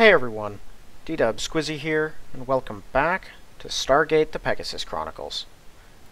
Hey everyone, D-Dub Squizzy here, and welcome back to Stargate the Pegasus Chronicles.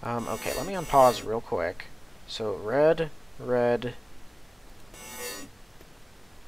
Um, okay, let me unpause real quick. So, red, red,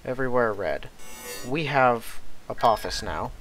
everywhere red. We have Apophis now.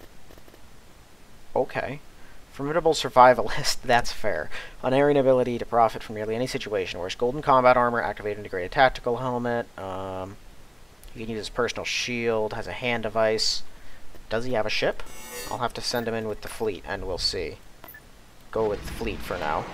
Okay. Formidable survivalist, that's fair. Unerring ability to profit from nearly any situation. Wears golden combat armor, activated integrated tactical helmet. Um, he can use his personal shield, has a hand device. Does he have a ship? I'll have to send him in with the fleet, and we'll see. Go with the fleet for now.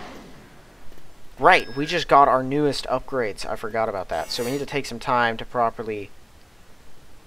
Right, we just got our newest upgrades. I forgot about that. So we need to take some time to properly...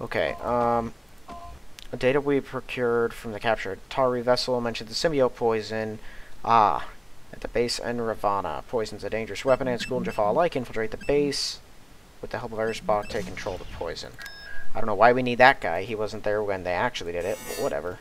Okay, um... Data we procured from the captured Tari vessel mentioned the symbiote poison. Ah, at the base in Revanna. Poison's a dangerous weapon, and school and Jaffa alike infiltrate the base. With the help of Aris Boch, take control of the poison. I don't know why we need that guy. He wasn't there when they actually did it, but whatever.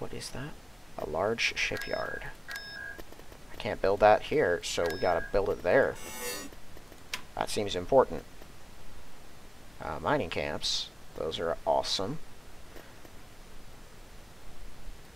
What is that? A large shipyard. I can't build that here, so we gotta build it there. That seems important. Uh, mining camps. Those are awesome.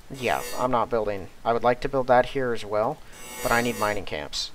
Yeah, I'm not building... I would like to build that here as well, but I need mining camps.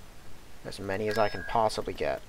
As many as I can possibly get.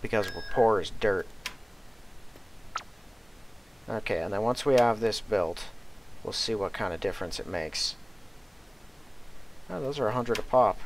Because we're poor as dirt. Okay, and then once we have this built, we'll see what kind of difference it makes. Oh, those are 100 a pop.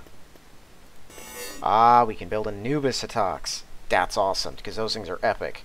Ah, we can build Anubis Ha'taks. That's awesome, because those things are epic.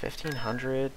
1500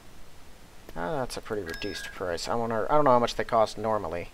ah, that's a pretty reduced price. I wonder I don't know how much they cost normally.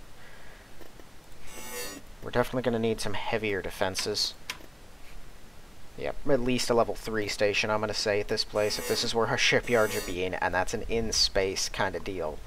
We're definitely going to need some heavier defenses. Yep, at least a level 3 station, I'm going to say, at this place, if this is where our shipyards are being, and that's an in-space kind of deal.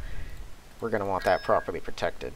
We're going to want that properly protected.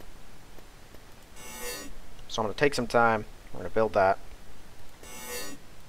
So I'm going to take some time, we're going to build that.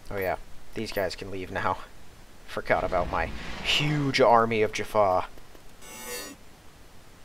Oh yeah, these guys can leave now. Forgot about my huge army of Jaffa.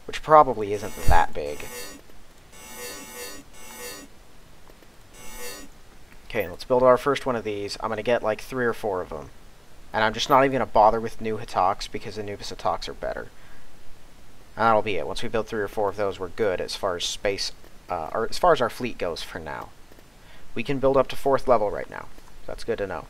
Which probably isn't that big. Okay, let's build our first one of these. I'm going to get like three or four of them. And I'm just not even going to bother with new Ha'taks because the Anubis Ha'taks are better. And that'll be it. Once we build three or four of those, we're good as far as space, uh, or as far as our fleet goes for now. We can build up to fourth level right now. That's good to know.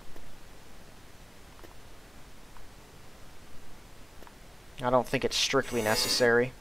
I don't think it's strictly necessary.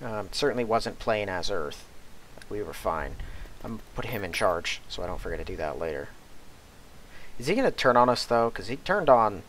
Um, it certainly wasn't playing as Earth. We were fine. I'm put him in charge, so I don't forget to do that later. Is he going to turn on us, though? Because he turned on...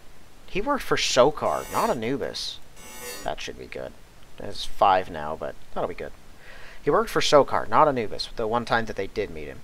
He worked for Sokar, not Anubis. That should be good. There's five now, but that'll be good. He worked for Sokar, not Anubis, the one time that they did meet him.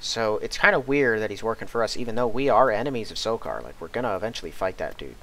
So it's kind of weird that he's working for us, even though we are enemies of Sokar. Like, we're going to eventually fight that dude.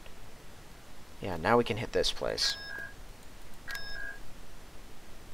Yeah, now we can hit this place.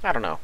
I don't know.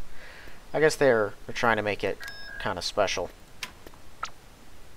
I guess they're, they're trying to make it kind of special.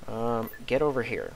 Um, get over here.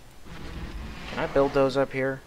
Can I build those up here?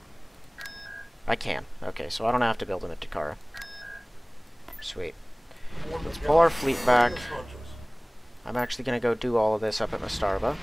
I can. Okay, so I don't have to build them at Dakara. Sweet. Let's pull our fleet back. I'm actually going to go do all of this up at Mastarba.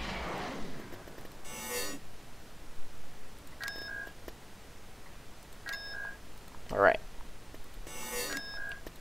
Alright.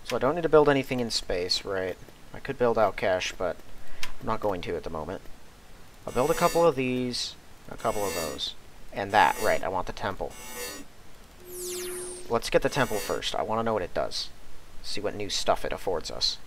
So I don't need to build anything in space, right? I could build Al'kesh, but I'm not going to at the moment. I'll build a couple of these, a couple of those. And that, right, I want the temple. Let's get the temple first. I want to know what it does. See what new stuff it affords us.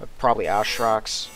Uh, probably Ashraks.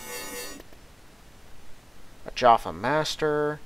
A Jaffa Master.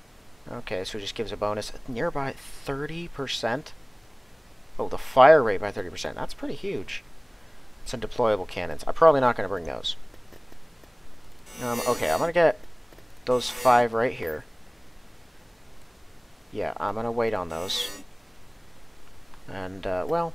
Okay, so it just gives a bonus. Nearby 30%? Oh, the fire rate by 30%. That's pretty huge. Some deployable cannons. I'm probably not going to bring those. Um, okay, I'm to get those five right here. Yeah, I'm to wait on those. And, uh, well...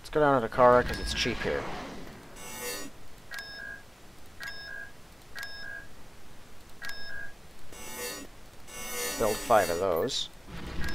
Let's go down to Dakara because it's cheap here. Build five of those.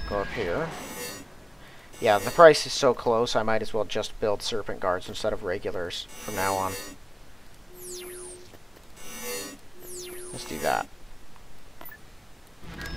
Go up here. Yeah, the price is so close, I might as well just build Serpent Guards instead of regulars from now on. Let's do that.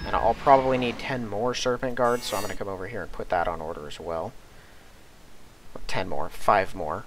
And I'll probably need 10 more Serpent Guards, so I'm going to come over here and put that on order as well. 10 more. 5 more.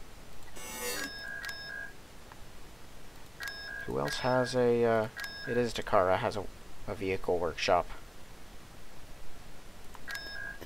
Who else has a, uh, it is Dakara, has a, a vehicle workshop.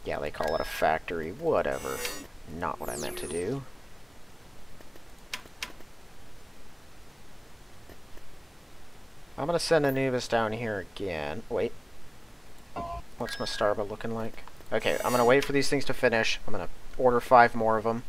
Yeah, they call it a factory. Whatever. Not what I meant to do. I'm gonna send Anubis down here again. Wait. What's Mastarba looking like? Okay, I'm gonna wait for these things to finish. I'm gonna order five more of them.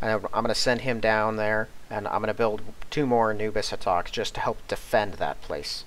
And I'm gonna send him down there, and I'm gonna build two more Anubis Ha'taks just to help defend that place.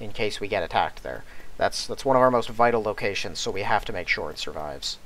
In case we get attacked there. That's, that's one of our most vital locations, so we have to make sure it survives.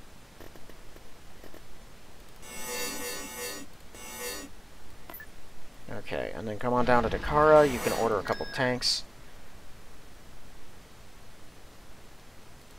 Okay, and then come on down to Dakara. You can order a couple tanks.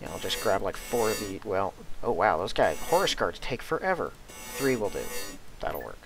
Yeah, I'll just grab like four of the... Well, oh wow, those guys... Horus guards take forever. Three will do. That'll work.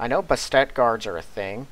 I know Bastet guards are a thing.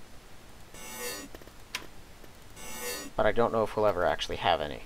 But I don't know if we'll ever actually have any.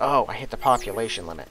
Oh, I hit the population limit.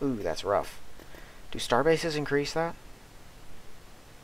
Ooh, that's rough. Do starbases increase that?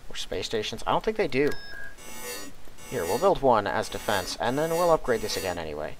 Or space stations? I don't think they do. Here, we'll build one as defense, and then we'll upgrade this again anyway.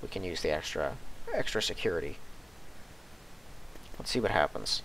We can use the extra extra security. Let's see what happens.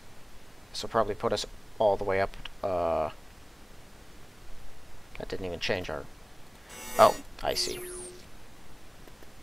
This will probably put us all the way up. Uh, that didn't even change our... Oh, I see.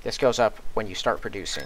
This goes up when you start producing.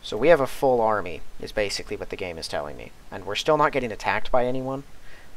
So we have a full army, is basically what the game is telling me. And we're still not getting attacked by anyone,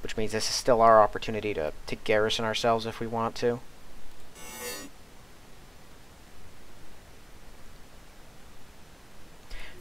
which means this is still our opportunity to, to garrison ourselves if we want to.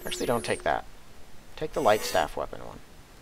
Actually, don't take that. Take the light staff weapon one.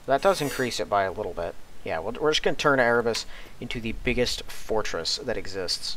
That does increase it by a little bit. Yeah, we're just going to turn Erebus into the biggest fortress that exists.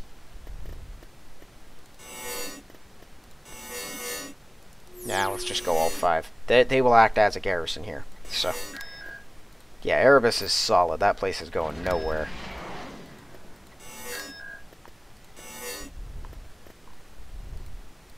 Now let's just go all five. They, they will act as a garrison here. So, yeah, Erebus is solid. That place is going nowhere.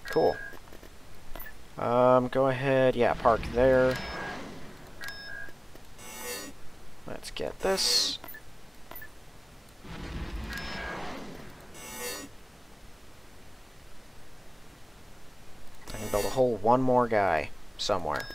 Cool. Um, go ahead. Yeah, park there. Let's get this. Whole one more guy somewhere.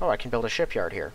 Oh, I can build a shipyard here.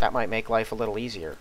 That might make life a little easier.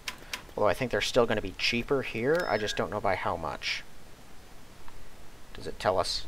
Although I think they're still going to be cheaper here. I just don't know by how much. Does it tell us?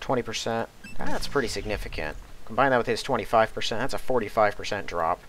20%. That's pretty significant. Combine that with his 25%, that's a 45% drop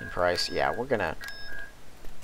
in price. Yeah, we're gonna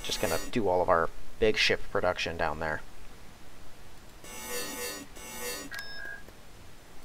just gonna do all of our big ship production down there.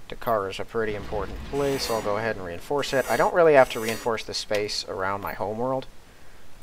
Dakar is a pretty important place, so I'll go ahead and reinforce it. I don't really have to reinforce the space around my homeworld.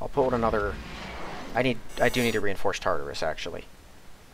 I'll put another... I need. I do need to reinforce Tartarus, actually.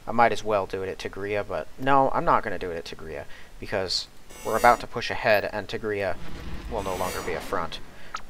I might as well do it at Tigria, but no, I'm not going to do it at Tigria, because we're about to push ahead, and Tigria will no longer be a front.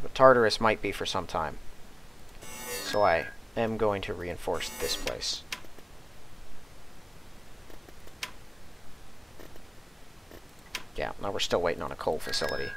But Tartarus might be for some time. So I am going to reinforce this place. Yeah, now we're still waiting on a coal facility.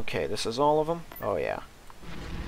Okay, this is all of them? Oh yeah.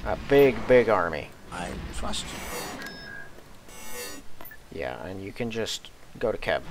A big, big army. I trust you. Yeah, and you can just go to Keb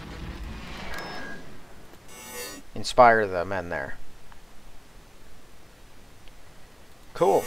inspire the men there. Cool.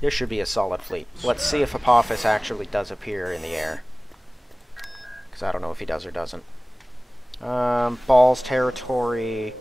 This should be a solid fleet. Let's see if Apophis actually does appear in the air. Because I don't know if he does or doesn't. Um, Baal's territory.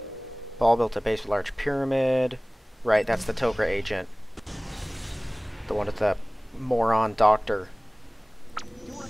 Baal built a base with large pyramid. Right, that's the Tok'ra agent. The one with the moron doctor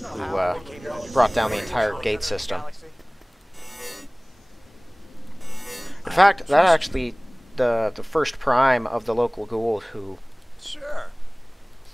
who uh, brought down the entire gate system. In fact, that actually the the first prime of the local Goa'uld who sure.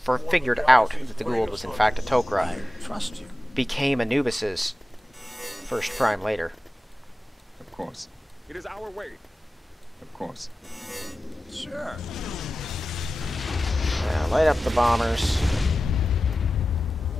for figured out that the Goa'uld was in fact a Tok'ra trust you. became Anubis's first prime later. Of course. It is our way. Of course. Sure. Yeah, light up the bombers.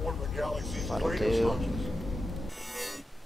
One of the galaxy's That'll do. hunters.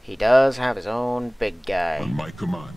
He does have his own big guy. On my command.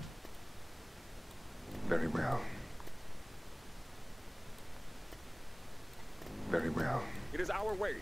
Very well. Very well. It is our way.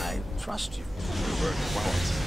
I trust you. Burn flowers.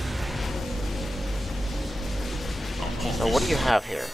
So what do you have here?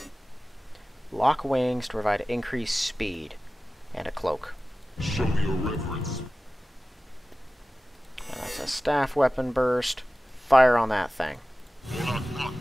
Lock wings to provide increased speed. And a cloak. Show your reverence. And that's a staff weapon burst. Fire on that thing. Knock, knock.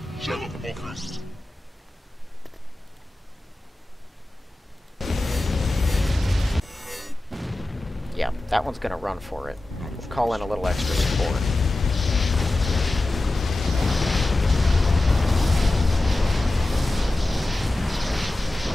Yeah, that one's gonna run for it. We'll call in a little extra support.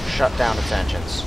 Shut down its engines.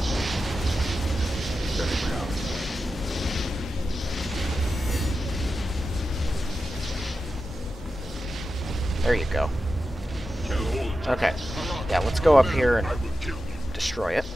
There you go. Okay. Yeah, let's go up here and I will kill you. destroy it.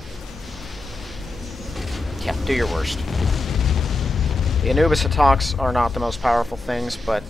Yeah, do your worst. The Anubis Ha'taks are not the most powerful things, but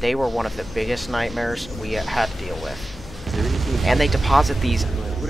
they were one of the biggest nightmares we had to deal with. And they deposit these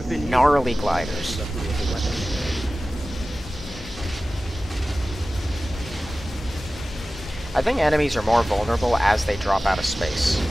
gnarly gliders. I think enemies are more vulnerable as they drop out of space.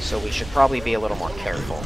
So we should probably be a little more careful.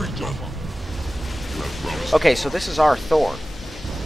Okay, so this is our Thor.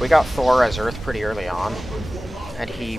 We got Thor as Earth pretty early on, and he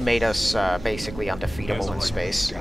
made us uh, basically undefeatable in space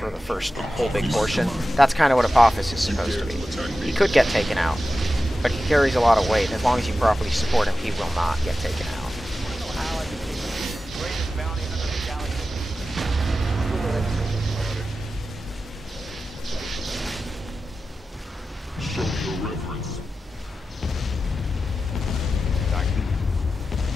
for the first whole big portion. That's kind of what Apophis is supposed to be. He could get taken out, but he carries a lot of weight. As long as you properly support him, he will not get taken out.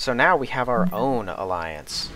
So now we have our own alliance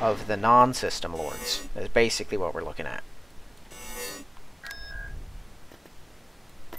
of the non-system lords. That's basically what we're looking at.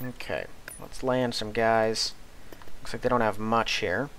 Okay, let's land some guys. Looks like they don't have much here.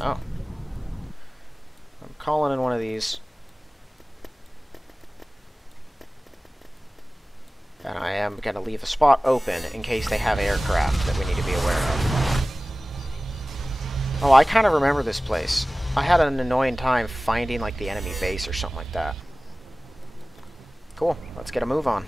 Oh. I'm calling in one of these. And I am going to leave a spot open in case they have aircraft that we need to be aware of. Oh, I kind of remember this place. I had an annoying time finding, like, the enemy base or something like that. Cool. Let's get a move on.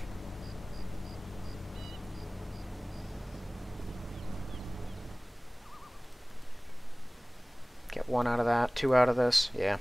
Get one out of that, two out of this. Yeah.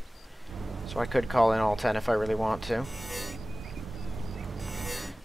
So I could call in all ten if I really want to.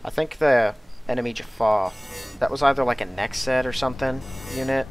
I think the enemy Jaffa, that was either like a next set or something unit,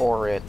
or it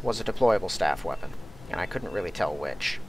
was a deployable staff weapon, and I couldn't really tell which.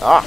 Ah!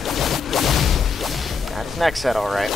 That's next set, alright.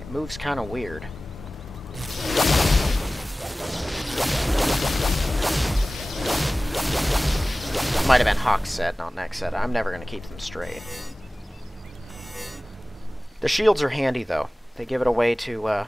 It moves kind of weird. Might have been Hawk's set, not next set. I'm never going to keep them straight. The shields are handy, though. They give it a way to, uh,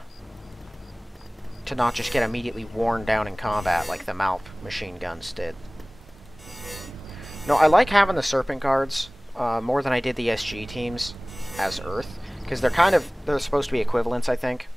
to not just get immediately worn down in combat like the Malp machine guns did. No, I like having the Serpent Guards uh, more than I did the SG teams as Earth, because they're kind of, they're supposed to be equivalents, I think.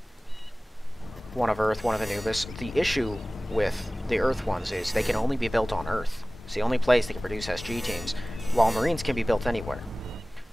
One of Earth, one of Anubis. The issue with the Earth ones is they can only be built on Earth. It's the only place they can produce SG teams, while Marines can be built anywhere.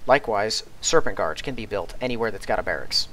Likewise, Serpent Guards can be built anywhere that's got a barracks.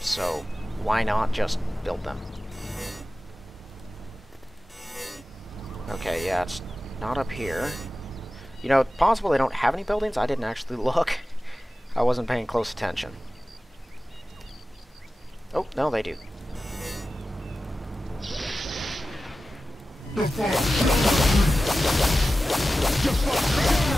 So, why not just build them? Okay, yeah, it's not up here. You know, possible they don't have any buildings. I didn't actually look. I wasn't paying close attention. Oh, no, they do.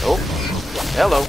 Oh, hello.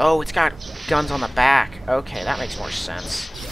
Oh, it's got guns on the back. Okay, that makes more sense.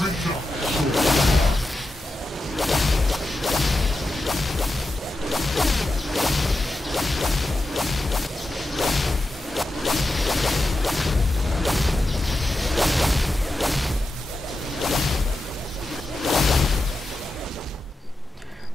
Let's go.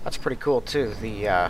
That's pretty cool too. The uh,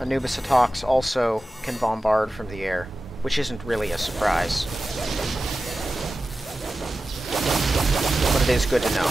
Anubis Ha'taks also can bombard from the air, which isn't really a surprise. But it is good to know.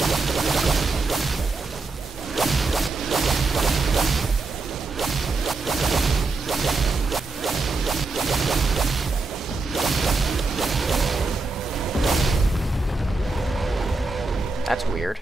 That's weird.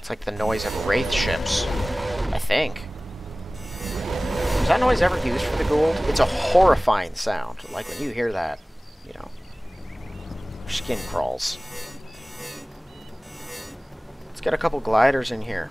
That's like the noise of Wraith ships, I think. Was that noise ever used for the Goa'uld? It's a horrifying sound. Like when you hear that, you know, your skin crawls. Let's get a couple gliders in here.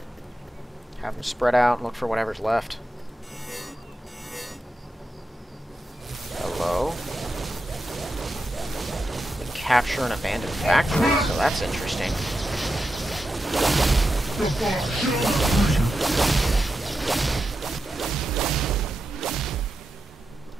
Have them spread out and look for whatever's left. Hello? We capture an abandoned factory, so that's interesting.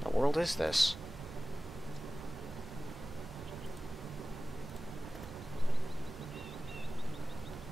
What world is this?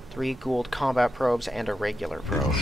Three Goa'uld combat probes and a regular probe.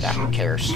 That who cares?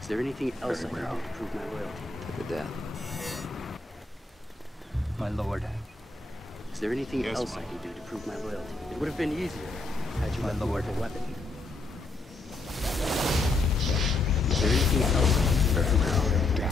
Is there anything else I can do to prove my loyalty? To the death. My lord. Is there anything Yes, else my I can do to prove my loyalty? It would have been easier had you let me work a weapon. Is there anything else I can do to prove my loyalty?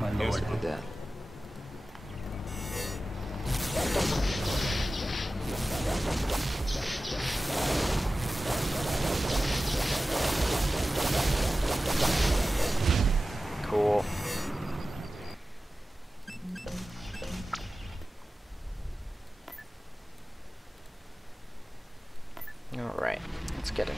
My Yes, lord. To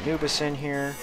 Anubis in here.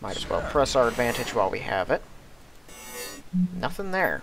Might as well press our advantage while we have it. Nothing there.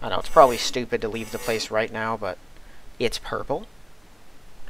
I know, it's probably stupid to leave the place right now, but it's purple.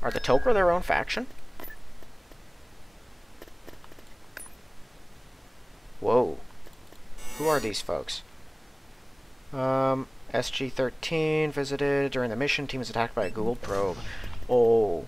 Are the Tok'ra their own faction? Whoa. Who are these folks? Um, SG-13 visited during the mission. Team is attacked by a Goa'uld probe. Oh.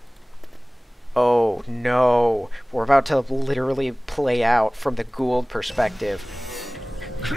Oh, no. We're about to literally play out from the Goa'uld perspective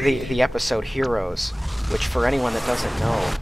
the, the episode Heroes, which for anyone that doesn't know,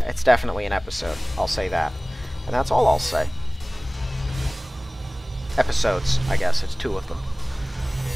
it's definitely an episode. I'll say that. And that's all I'll say. Episodes, I guess. It's two of them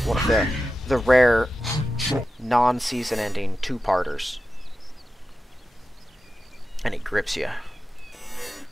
one of the the rare non-season ending two-parters. And it grips you.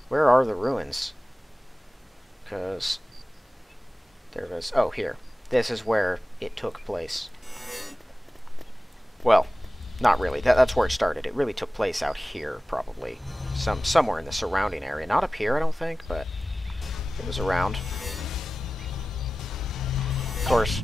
Where are the ruins? Because there is. Oh, here. This is where it took place. Well, not really. That, that's where it started. It really took place out here, probably. Some somewhere in the surrounding area. Not up here, I don't think, but it was around. Of course,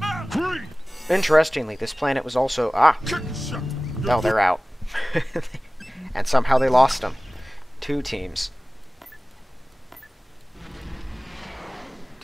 interestingly, this planet was also... Ah! Oh, they're out. and somehow they lost them. Two teams.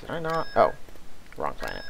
Did I not? Oh, wrong planet.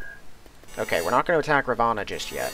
Okay, we're not going to attack Revanna just yet.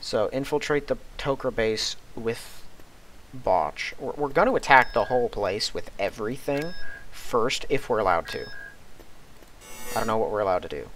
So, infiltrate the Tok'ra base with Boch. We're, we're going to attack the whole place with everything first, if we're allowed to. I don't know what we're allowed to do.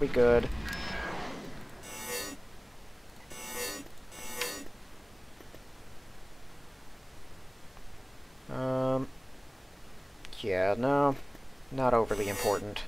Be good. Um, yeah, no, not overly important.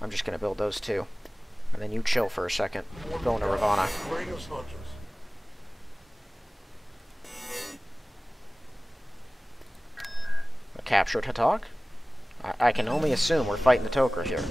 I'm just gonna build those two. And then you chill for a second. We're Going to Revanna. Hunters. Captured Ha'tak? I, I can only assume we're fighting the Tok'ra here.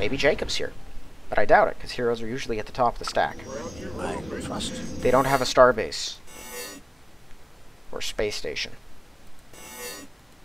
Maybe Jacob's here. But I doubt it, because heroes are usually at the top of the stack. I trust. They don't have a starbase. Or space station.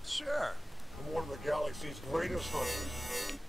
Sure. I'm one of the galaxy's greatest hunters.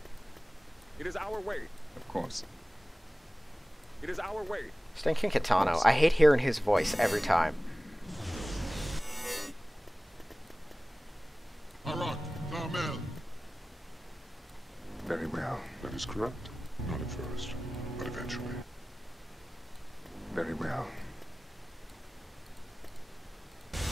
It is our way. Of course. It is our way. Stinking Kitano. I hate hearing his voice every time. Arak, Thamel. Very well. That is correct. Not at first, but eventually. Very well.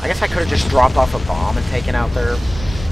I guess I could have just dropped off a bomb and taken out their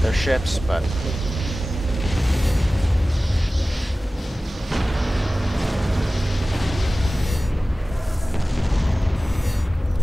their ships, but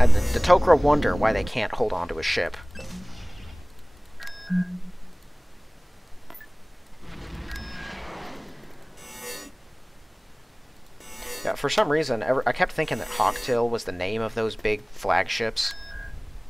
and the, the Tok'ra wonder why they can't hold on to a ship. Yeah, for some reason, I kept thinking that Hawktail was the name of those big flagships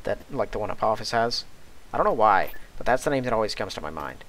that, like the one Apophis has. I don't know why, but that's the name that always comes to my mind.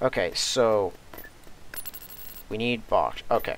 Okay, so we need Bok. Okay,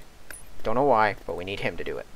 don't know why, but we need him to do it.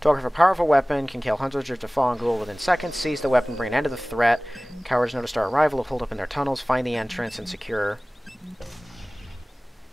Talker of a powerful weapon can kill hundreds of Defangul within seconds. Seize the weapon, bring an end to the threat. Cowards notice our arrival, have pulled up in their tunnels, find the entrance, and secure.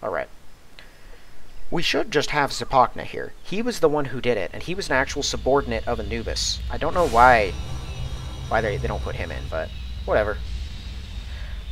Alright. We should just have Zipacna here. He was the one who did it, and he was an actual subordinate of Anubis. I don't know why why they, they don't put him in, but whatever.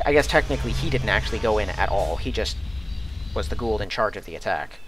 I guess technically he didn't actually go in at all. He just was the Goa'uld in charge of the attack.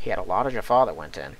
He had a lot of Jaffa that went in.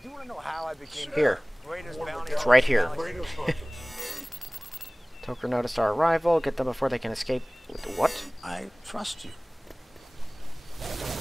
Do you want to know how I became Here. the greatest bounty It's right here. galaxy? Tok'ra noticed our arrival. Get them before they can escape. With what? I trust you.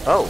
Oh.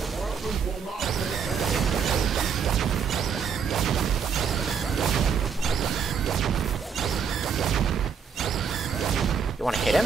You want to hit him?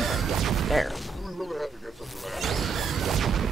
There. We really have to get some land.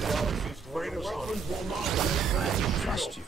Galaxy's greatest hunters. I trust you.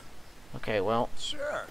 Okay, well, Sure.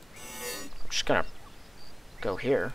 I'm just gonna go here.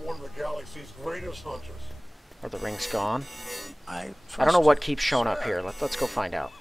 I'm one of the galaxy's greatest hunters. Are the rings gone? I I don't know what keeps showing up here. Let, let's go find out.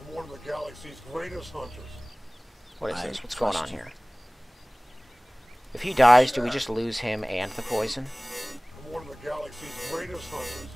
I'm one of the galaxy's greatest hunters. What is I this? What's going on here? If he dies, do we just lose him and the poison? I'm one of the galaxy's greatest hunters.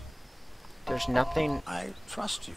There's nothing... I trust you.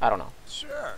I don't know. Sure.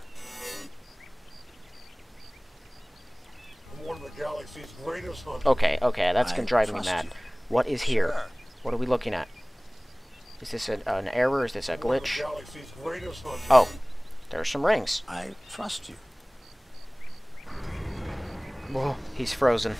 One of the galaxy's greatest hunters. Okay, okay, that's gonna drive me mad. you. What is here? Sure. What are we looking at? Is this an, an error? Is this a I'm one of the glitch? galaxy's greatest hunters. Oh, there's some rings. I trust you. Whoa, he's frozen.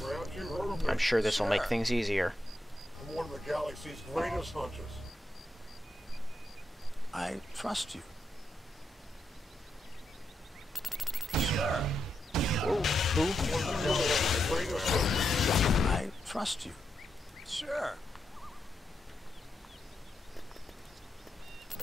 Perhaps you've heard of me. I'm sure this will make things easier. I'm one of the galaxy's greatest hunters. I trust you. Sure. Who? I trust you. Sure.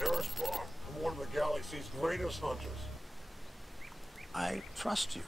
Aris Boch. I'm one of the galaxy's greatest hunters. I trust you.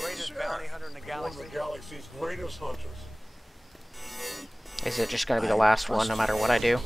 Greatest Sure. bounty hunter in the I'm one of the galaxy's greatest hunters. Is it just gonna be the last one no matter what I do?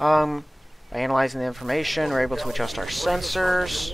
Um, by analyzing the information, we're able to adjust our sensors.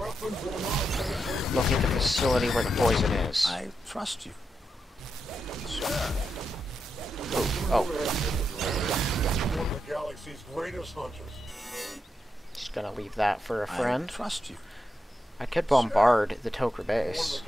Look at the facility where the poison is. I trust you. Oh. Oh, One of galaxy's greatest hunters. just gonna leave that for a friend. trust you. I could bombard the of base.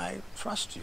I trust you.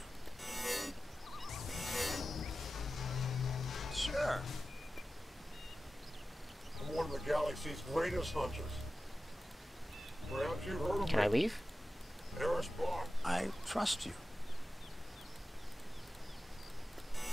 Sure. I'm one of the galaxy's greatest hunters. Perhaps you've heard of Can me. I leave? Aris Boch. I trust you.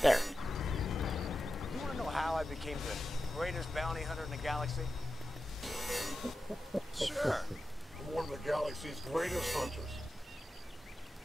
There. You want to know how I became the greatest bounty hunter in the galaxy? Sure. I'm one of the galaxy's greatest hunters.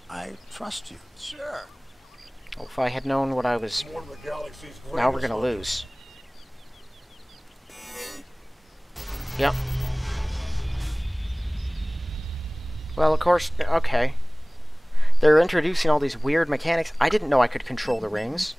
I trust you. Sure. Well, if I had known what I was... I'm one of the Now we're gonna hunters. lose. Yep. Well, of course, okay. They're introducing all these weird mechanics. I didn't know I could control the rings.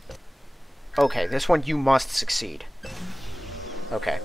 Okay, this one you must succeed. Okay.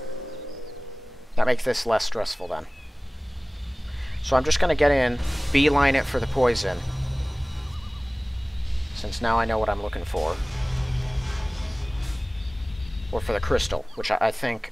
That makes this less stressful then. So I'm just gonna get in, beeline it for the poison. Since now I know what I'm looking for. Or for the crystal, which I, I think...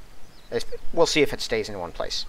Is, we'll see if it stays in one place.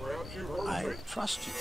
Perhaps you've heard of I trust you.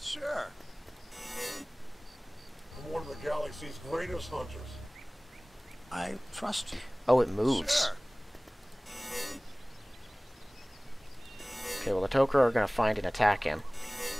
Sure. I'm one of the galaxy's greatest hunters. I trust you. Oh, it moves. Sure. Okay, well the Tok'ra are gonna find and attack him.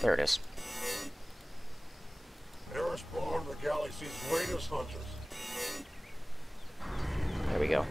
There it is. Aris Boch, one the galaxy's greatest hunters. There we go.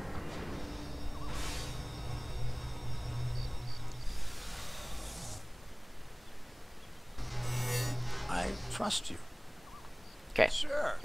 I trust you. Okay. Sure.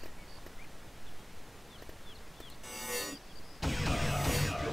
Your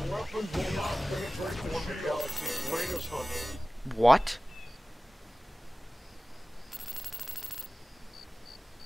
weapons will not penetrate one of the galaxy's greatest hunters. What?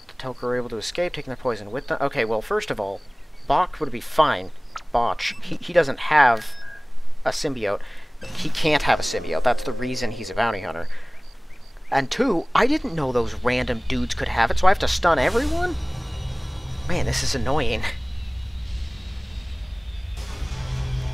The Tok'ra are able to escape, taking their poison with them. Okay, well, first of all, Boch would be fine. Boch. He, he doesn't have a symbiote. He can't have a symbiote. That's the reason he's a bounty hunter. And two, I didn't know those random dudes could have it, so I have to stun everyone? Man, this is annoying.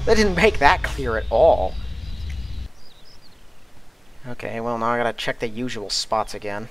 They didn't make that clear at all. Okay, well now I gotta check the usual spots again.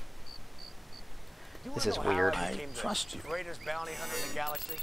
You This is weird. I I became trust you. Greatest bounty hunter in the galaxy?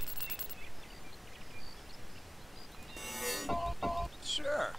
Sure.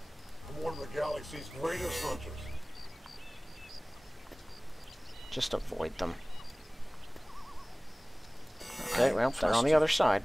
I'm one of the galaxy's greatest hunters. Just avoid them. Okay, I well, they're on the you. other side.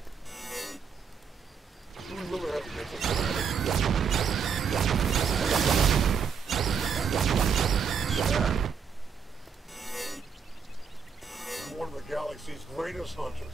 One of the galaxy's greatest hunters.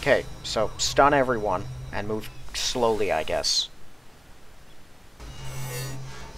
Okay, so stun everyone and move slowly, I guess.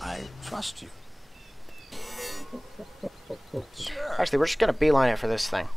I trust you. Sure. Actually, we're just gonna beeline it for this thing.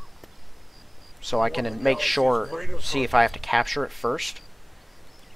So I can make sure, see if I have to capture it first,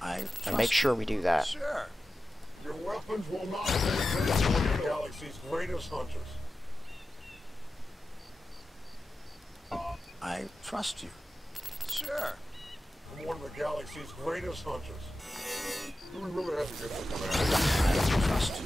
I and make sure we do that. Sure. Your weapons will not penetrate one of the galaxy's greatest hunters. I trust you. Sure. I'm one of the galaxy's greatest hunters. You really have to get this right. I trust you.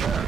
Sure.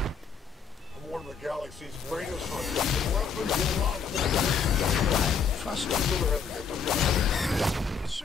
I'm one of the galaxy's greatest hunters. Your weapons will not penetrate. Trust You you. really have to get this right.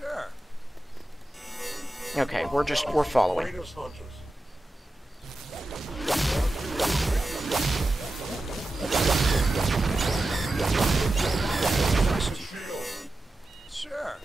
Sure. Okay, we're just, we're following. Greatest hunters. Trust you. Shield. Sure.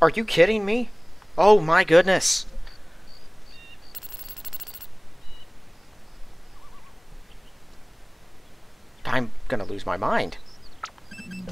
Are you kidding me? Oh my goodness. I'm gonna lose my mind.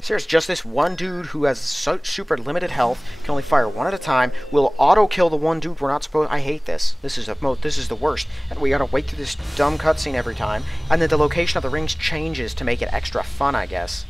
Serious, just this one dude who has such super limited health, can only fire one at a time, will auto kill the one dude we're not supposed. I hate this. This is the mo. This is the worst. And we gotta wait through this dumb cutscene every time, and then the location of the rings changes to make it extra fun, I guess.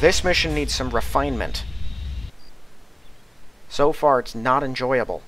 This mission needs some refinement. So far, it's not enjoyable.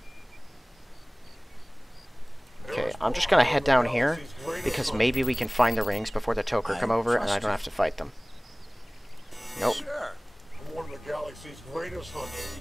Okay, I'm just gonna head down here because maybe we can find the rings before the Tok'ra come over and I don't have to fight them. Nope. One of the galaxy's greatest hunters.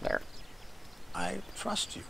There. I trust you.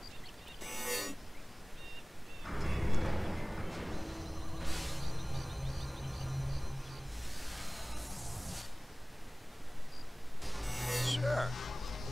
Sure.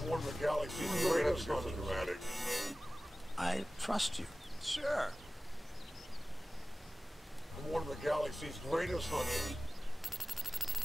One of the galaxy's greatest. Dramatic. I trust you. Sure. I'm one of the galaxy's greatest hunters.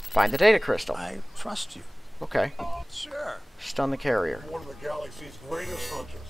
Find the data crystal. I trust you. Okay. Sure. Stun the carrier. I'm one of the galaxy's greatest hunters.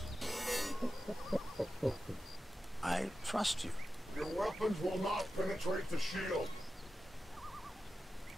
I trust you. Your weapons will not penetrate the shield.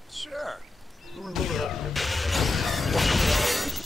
Sure. You remember that?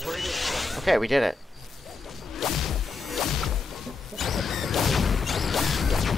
Greatest hunter. Okay, we did it.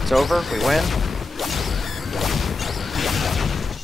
It's over. We win.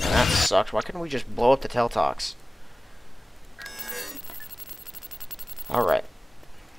And that sucks. Why couldn't we just blow up the Tel'taks? Alright.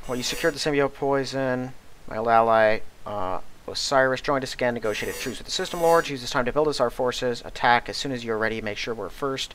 Well, you secured the symbiote poison. My old ally, uh, Osiris, joined us again, negotiated a truce with the System Lords. Use this time to build us our forces. Attack as soon as you're ready. Make sure we're first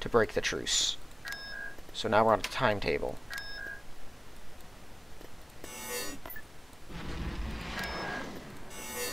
to break the truce. So now we're on the timetable.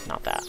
Not that.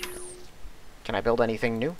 Can I build anything new?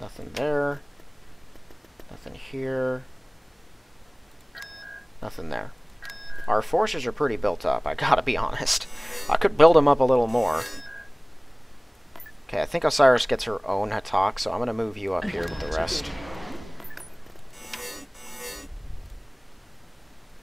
Nothing there. Nothing here. Nothing there. Our forces are pretty built up, I gotta be honest. I could build them up a little more. Okay, I think Osiris gets her own attack, so I'm gonna move you up here with the rest.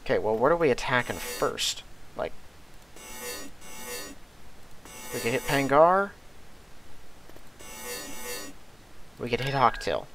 Okay, well, what are we attacking first? Like, we could hit Pangar. We could hit Hak'tyl.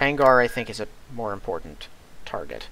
Pangar, I think, is a more important target.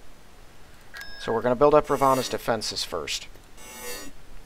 So we're going to build up Revanna's defenses first.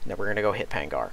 Then we're going to go hit Pangar.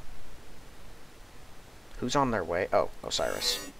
Who's on their way? Oh, Osiris.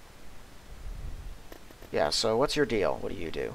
Yeah, so what's your deal? What do you do?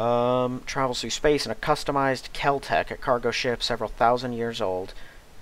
Um, travels through space in a customized Tel'tak, a cargo ship several thousand years old.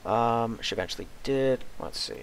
Um, she eventually did. Let's see.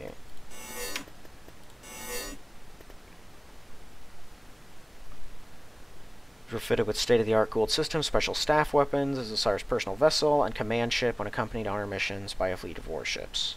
Were fitted with state-of-the-art cooled systems, special staff weapons, as Osiris' personal vessel, and command ship when accompanied on her missions by a fleet of warships.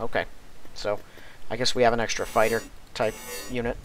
Okay, so I guess we have an extra fighter type unit.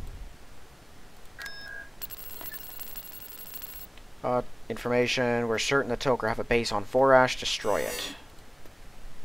Uh, information, we're certain the Tok'ra have a base on Vorash, destroy it.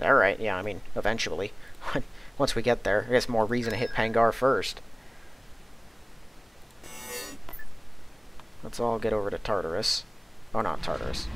Alright, yeah, I mean, eventually. Once we get there, I guess more reason to hit Pangar first. Let's all get over to Tartarus. Oh, not Tartarus.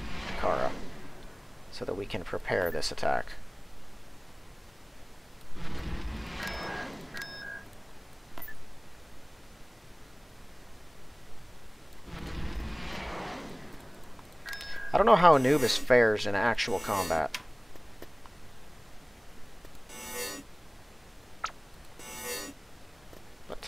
Kara. So that we can prepare this attack. I don't know how Anubis fares in actual combat.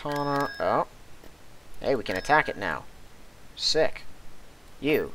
Oh. Hey, we can attack it now. Sick. You.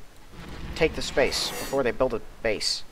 Take the space before they build a base.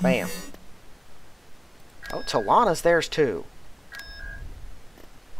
Bam. Oh, Tollana's theirs too.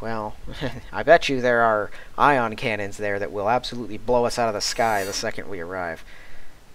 Well, I bet you there are ion cannons there that will absolutely blow us out of the sky the second we arrive.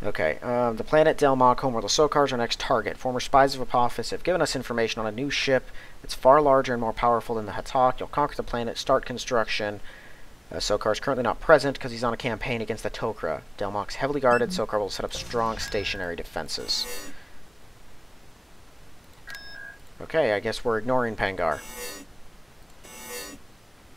Okay, um, the planet Delmak, home where the Sokars are next target. Former spies of Apophis have given us information on a new ship that's far larger and more powerful than the Ha'tak. You'll conquer the planet, start construction. Uh, Sokar is currently not present because he's on a campaign against the Tok'ra. Delmak's heavily guarded. Sokar will set up strong stationary defenses. Okay, I guess we're ignoring Pangar.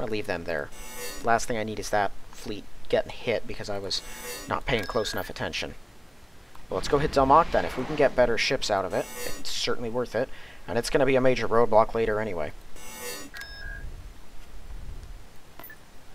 I'm to leave them there. Last thing I need is that fleet getting hit because I was not paying close enough attention. Well, let's go hit Delmak then. If we can get better ships out of it, it's certainly worth it. And it's going to be a major roadblock later anyway.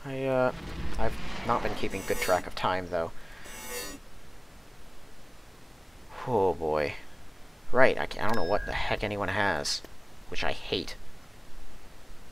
I, uh, I've not been keeping good track of time, though. Oh, boy. Right, I, I don't know what the heck anyone has. Which I hate.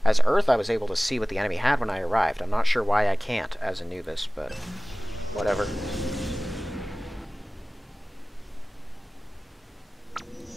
As Earth, I was able to see what the enemy had when I arrived. I'm not sure why I can't as Anubis, but whatever.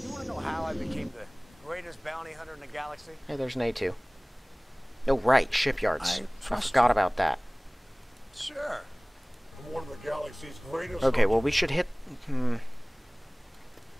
You want to know how I became the greatest bounty hunter in the galaxy? Hey, there's an A2. Oh, right, shipyards. I I forgot you. about that. Sure. I'm one of the galaxy's greatest Okay, well, we should hit... Hmm,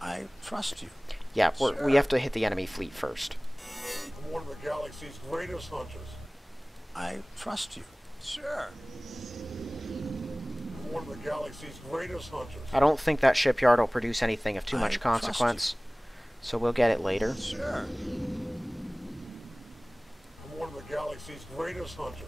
I trust you. yeah, we're, we have to hit the enemy fleet first. I'm one of the galaxy's greatest hunters. I trust you. Sure. I'm one of the galaxy's greatest hunters. I don't think that shipyard will produce anything of too I much trust you. consequence. So we'll get it later. Sure. I'm one of the galaxy's greatest hunters.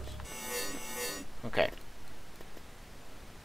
Okay.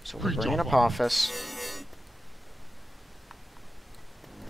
So we're bringing up Apophis.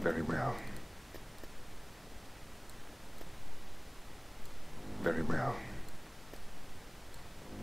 Very well. Very well.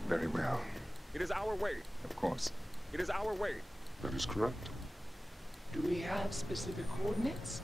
Very well. It is our way. Of course. It is our way. That is correct. Do we have specific coordinates?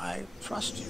I trust you.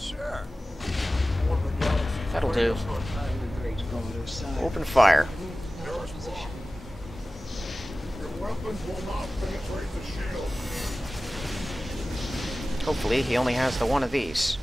Sure. I'm one of the galaxy's That'll do. Open hunters. I'm the great god of science. Open fire. There's one. Your weapons will not penetrate the shield. Hopefully he only has the one of these.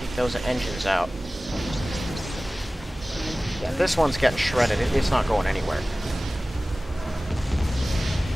Take those engines out. This one's getting shredded. It, it's not going anywhere.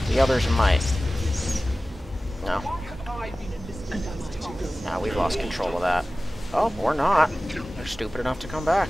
The others might. No. Now we've lost control of that. Oh, or not. They're stupid enough to come back.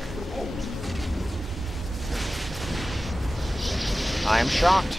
I am shocked.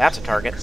That's a target.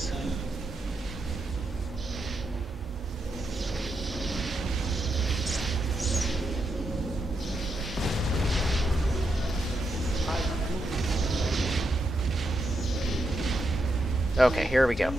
Okay, here we go.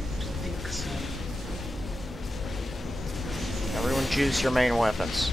Everyone juice your main weapons.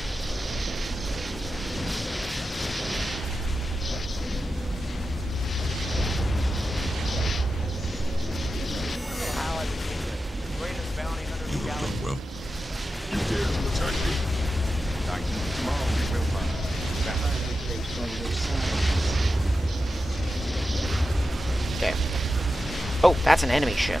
That's an enemy ship.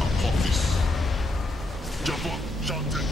Apophis. Jabba, Shanten.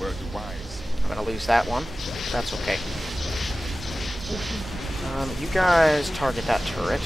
work wise. I'm gonna lose that one. That's okay. Um, you guys target that turret.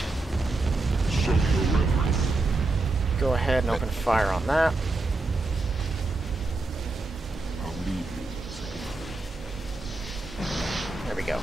Go ahead and open fire on that. There we go.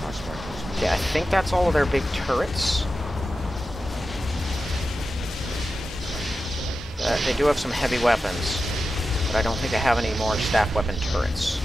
Okay, I think that's all of their big turrets. Uh, they do have some heavy weapons, but I don't think they have any more staff weapon turrets.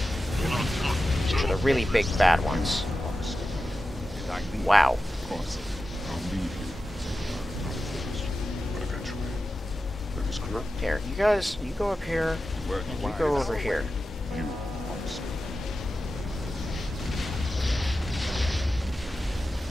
Which are the really big bad ones exactly. Wow. Here, you guys, you go up here, you go over here. You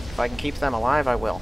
if I can keep them alive, I will.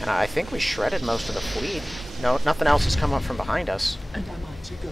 And I think we shredded most of the fleet. No, nothing else has come up from behind us. And I go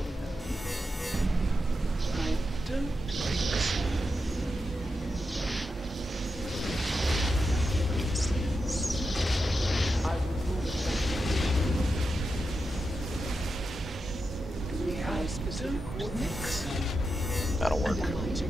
That'll work. And am I to?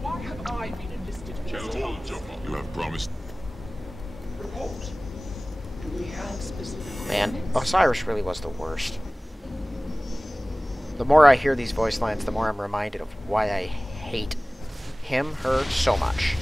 Why have I been enlisted for this task? You have promised. Report. Do we have specific Man. Osiris really was the worst. The more I hear these voice lines, the more I'm reminded of why I hate him, her, so much.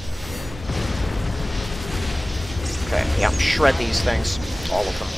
Okay, yeah, shred these things. All of them.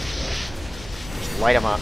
Just light them up.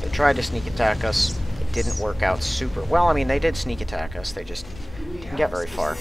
They tried to sneak attack us. It didn't work out super well. I mean, they did sneak attack us. They just didn't get very far.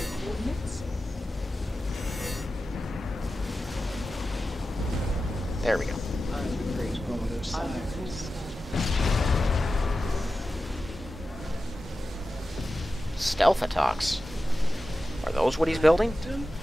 Stealth attacks. Are those what he's building?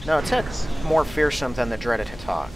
No, it said more fearsome than the dreaded Ha'tak.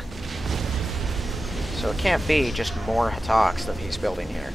So it can't be just more Ha'taks that he's building here.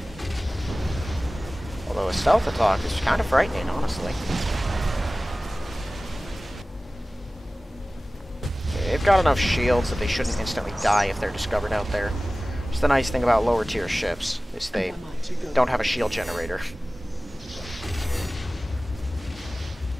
Although a stealth attack is kind of frightening, honestly. They've got enough shields that they shouldn't instantly die if they're discovered out there. Just the nice thing about lower tier ships is they Am I to go don't have a shield generator.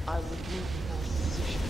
I would move without opposition.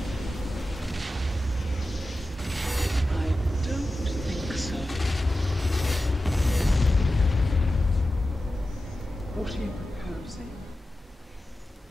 I don't think so. What are you proposing?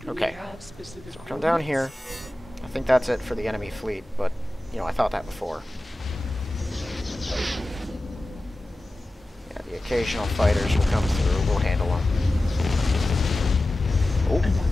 Do we Okay. have specific So come down here. I think that's it for the enemy fleet, but, you know, I thought that before. Yeah, the occasional fighters will come through. We'll handle them. Oh,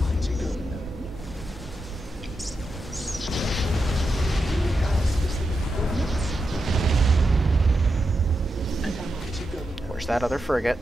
that other I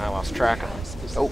I lost track of him. Oh,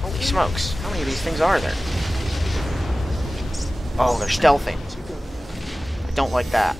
holy smokes. How many of these things are there? Oh, they're alone. I don't like that.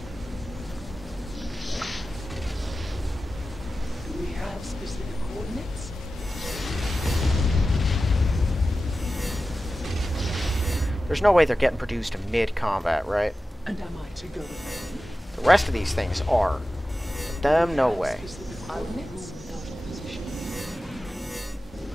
There's no way they're getting produced mid-combat, right? And am I to go? The rest of these things are. Them, no way. Specific coordinates? without opposition.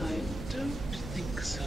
I don't think so.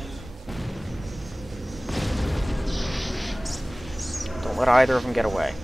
Don't let either of them get away.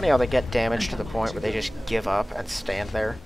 Funny how they get damaged to the point where they just give up and stand there.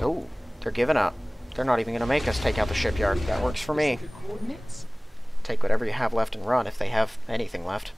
Oh, they're giving up. They're not even going to make us take out the shipyard. That works for me. Take whatever you have left and run if they have anything left.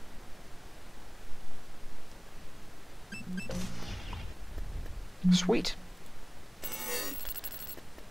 Sweet.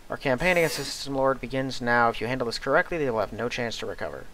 Our campaign against the System Lord begins now. If you handle this correctly, they will have no chance to recover.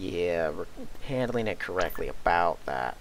Yeah, we're handling it correctly about that.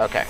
Okay.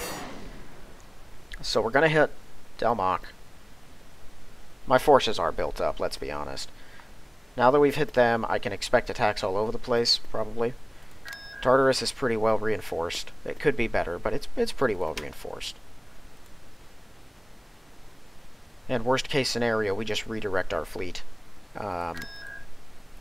So we're gonna hit Delmak. My forces are built up, let's be honest. Now that we've hit them, I can expect attacks all over the place, probably. Tartarus is pretty well reinforced. It could be better, but it's it's pretty well reinforced. And worst case scenario, we just redirect our fleet. Um,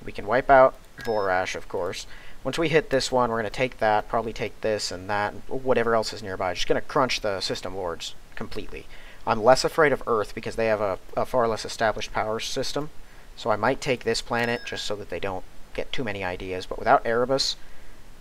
we can wipe out Vorash, of course. Once we hit this one, we're going to take that, probably take this and that, and whatever else is nearby. Just going to crunch the System Lords completely. I'm less afraid of Earth because they have a, a far less established power system. So I might take this planet just so that they don't get too many ideas. But without Erebus,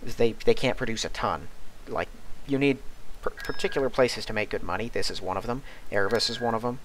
they they can't produce a ton. Like you need particular places to make good money. This is one of them. Erebus is one of them.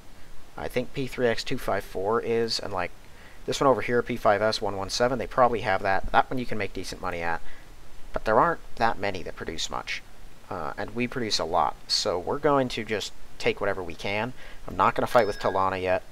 I think P3X254 is, and like this one over here, P5S117, they probably have that. That one you can make decent money at. But there aren't that many that produce much. Uh, and we produce a lot. So we're going to just take whatever we can. I'm not going to fight with Tollana yet,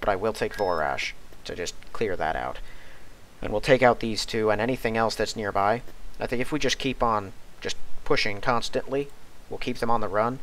but I will take Vorash to just clear that out. And we'll take out these two and anything else that's nearby. I think if we just keep on just pushing constantly, we'll keep them on the run.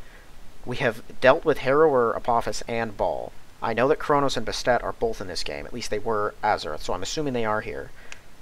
We have dealt with Heru'ur, Apophis, and Baal. I know that Cronus and Bastet are both in this game. At least they were Azeroth, so I'm assuming they are here.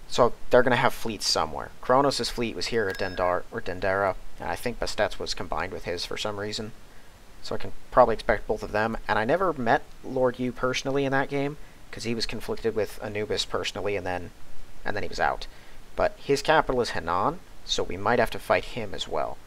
So they're going to have fleets somewhere. Cronus' fleet was here at Dendar or Dendera, and I think Bastet's was combined with his for some reason. So I can probably expect both of them. And I never met Lord Yu personally in that game, because he was conflicted with Anubis personally, and then and then he was out. But his capital is Henan, so we might have to fight him as well.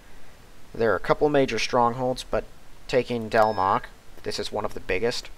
There are a couple major strongholds, but taking Delmak, this is one of the biggest.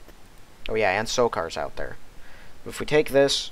Oh yeah, and Sokar's out there. If we take this,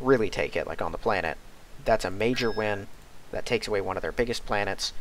really take it, like on the planet, that's a major win. That takes away one of their biggest planets.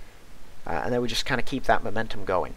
Uh, and then we just kind of keep that momentum going.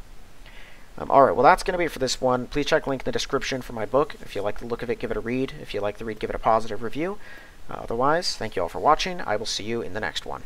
Um, Alright, well that's going to be it for this one. Please check link in the description for my book. If you like the look of it, give it a read. If you like the read, give it a positive review. Uh, otherwise, thank you all for watching. I will see you in the next one.